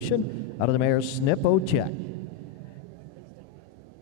out of the mare's Snippo oh, Check.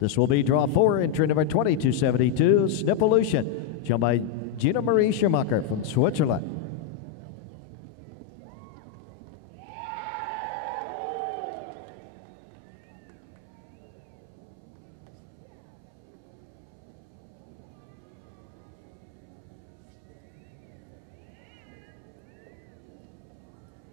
This will be draw four, entry number 2272, Snippolution, shown by Gina Marie Schumacher from Switzerland.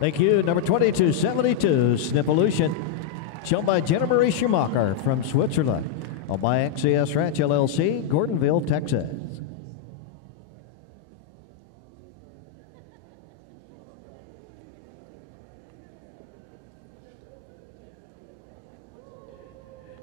Thank you. Number 2272, Snippolution, shown by Gina Marie Schumacher from Switzerland. Owned by XCS Ranch LLC, Gordonville, Texas.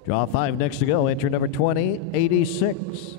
Draw five next to go. Entry number 2086.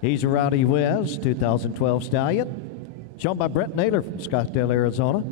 He's a Rowdy West 2012 Stallion. Shown by Brent Naylor from Scottsdale, Arizona.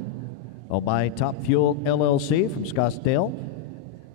By Top Fuel LLC from Scottsdale.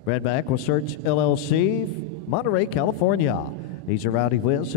Redback Research LLC, Monterey, California. He's a Rowdy West.